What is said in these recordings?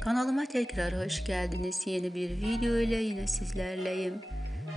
Kanalıma tekrar hoş geldiniz. Yeni bir video ile yine sizlerleyim.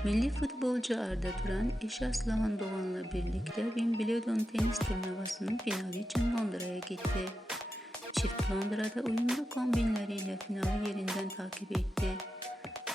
Milli futbolcu Arda Turan, eşi Aslıhan Doğan'la birlikte Wimbledon tenis turnuvasının finali için Londra'ya gitti. Çift Londra'da uyumlu kombinleriyle finali yerinden takip etti.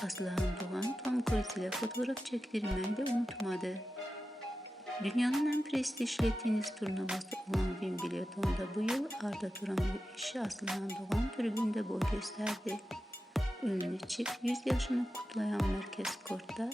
Aslıhan Doğan, Tom Cruise ile fotoğraf çektirmeyi de unutmadı. Dünyanın en prestijli tenis turnuvası olan Wimbledon'da bu yıl Arda Turan ve eşi Aslıhan Doğan tribünde boy gösterdi. Ünlü çift 100 yaşını kutlayan merkez kortta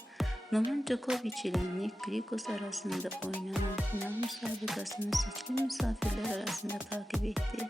Novak Djokovic ile Nick Kyrgios arasında oynanan final müsabakasını seçkin misafirler arasında takip etti.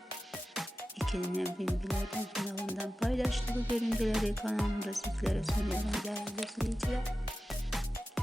İkilinin Wimbledon finalinden paylaştığı görüntüleri kanalımda sizlere sunuyorum değerli izleyiciler.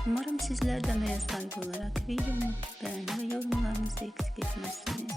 Umarım sizler de emeğe saygı olarak videomu beğeni ve yorumlarınızı eksik etmezsiniz.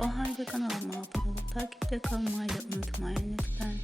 O halde kanalıma abone olup takipte kalmayı da unutmayın lütfen.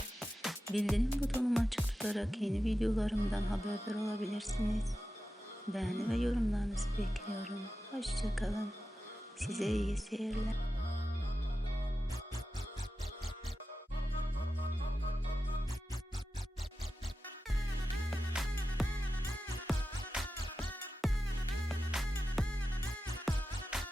Bildirim butonumu açık tutarak yeni videolarımdan haberdar olabilirsiniz. Beğeni ve yorumlarınızı bekliyorum. Hoşçakalın. Size iyi seyirler.